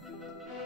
Música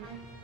Bye.